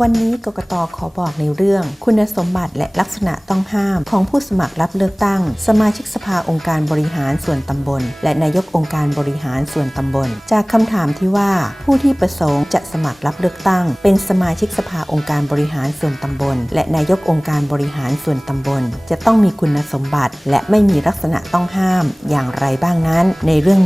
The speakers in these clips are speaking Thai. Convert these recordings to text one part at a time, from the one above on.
วันนี้กกตขอบอกในเรื่อง คุณสมบัติและลักษณะต้องห้าม ของผู้สมัครรับเลือกตั้ง สมาชิกสภาองค์การบริหารส่วนตำบล และนายกองค์การบริหารส่วนตำบล จากคำถามที่ว่าผู้ที่ประสงค์จะสมัครรับเลือกตั้ง เป็นสมาชิกสภาองค์การบริหารส่วนตำบล และนายกองค์การบริหารส่วนตำบล จะต้องมีคุณสมบัติ และไม่มีลักษณะต้องห้าม อย่างไรบ้างนั้น ในเรื่อง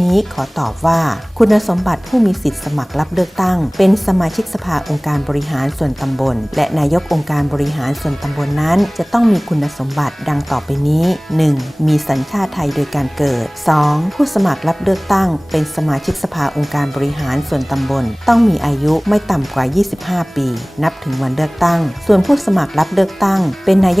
นี้ขอตอบว่า คุณสมบัติผู้มีสิทธิสมัครรับเลือกตั้ง เป็นสมาชิกสภาองค์การบริหารส่วนตำบล และนายกองค์การบริหารส่วนตำบลนั้น จะต้องมีคุณสมบัติดังต่อไปนี้ 1. มีสัญชาติไทยโดยการเกิด 2. ผู้สมัครรับเลือกตั้ง เป็นสมาชิกสภาองค์การบริหารส่วนตำบล ต้องมีอายุไม่ต่ำกว่า 25 ปี นับถึงวันเลือกตั้ง ส่วนผู้สมัครรับเลือกตั้ง เป็นนาย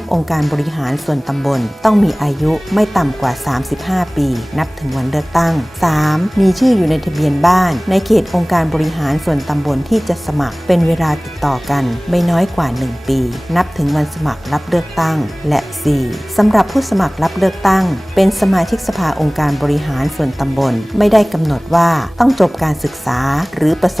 กองค์การบริหารส่วนตำบล ต้องมีอายุไม่ต่ำกว่า 35 ปี นับถึงวันเลือกตั้ง 3. มีชื่ออยู่ในทะเบียนบ้าน ในเขตองค์การบริหารส่วนตำบลที่จะสมัครเป็นเวลาติดต่อกันไม่น้อยกว่า 1 ปี นับถึงวันสมัครรับเลือกตั้ง และ 4. สำหรับผู้สมัครรับเลือกตั้ง เป็นสมาชิกสภาองค์การบริหารส่วนตำบล ไม่ได้กำหนดว่าต้องจบการศึกษา หรือประส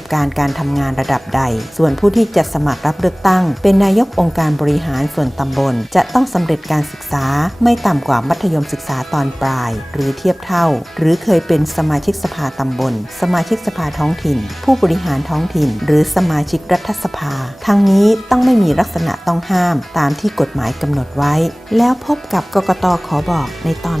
บการณ์การทำงานระดับใด ส่วนผู้ที่จะสมัครรับเลือกตั้ง เป็นนายกองค์การบริหารส่วนตำบล จะต้องสำเร็จการศึกษาไม่ต่ำกว่ามัธยมศึกษาตอนปลาย หรือเทียบเท่า หรือเคยเป็นสมาชิกสภาตำบล สมาชิกสภาท้องถิ่น ผู้บริหารท้องถิ่น หรือสมาชิกรัฐสภาทั้งนี้ต้องไม่มีลักษณะต้องห้ามตามที่กฎหมายกำหนดไว้ แล้วพบกับกกตขอบอกในตอน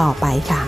ต่อไปค่ะ